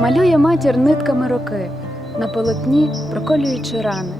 Малює матір нитками роки, на полотні проколюючи рани.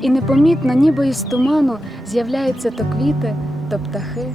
І непомітно, ніби із туману, з'являються то квіти, то птахи.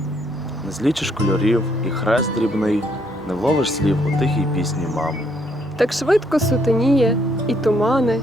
Не злічиш кольорів і хрест дрібний, не вловиш слів у тихій пісні мами. Так швидко сутеніє і тумани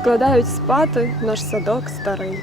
вкладають спати наш садок старий.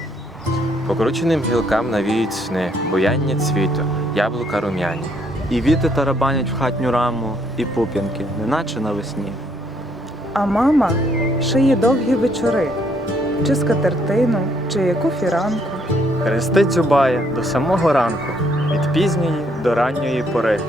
Покрученим гілкам навіють сни, буяння цвіту, яблука рум'яні. І віти тарабанять в хатню раму, і пуп'янки, неначе навесні. А мама шиє довгі вечори, чи скатертину, чи яку фіранку. Хрести дзюбає до самого ранку, від пізньої до ранньої пори.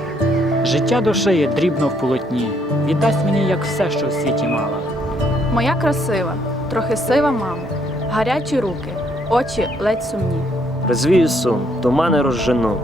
Життя душеє дрібно в полотні, віддасть мені як все, що в світі мала. Моя красива, трохи сива мама, гарячі руки, очі ледь сумні. Розвію сум, тумани розжену,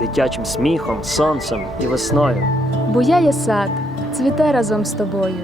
дитячим сміхом, сонцем і весною. Буяє сад, цвіте разом з тобою,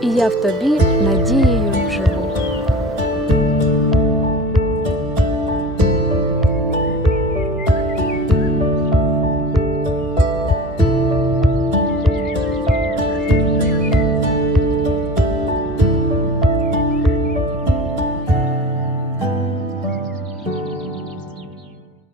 і я в тобі надією живу.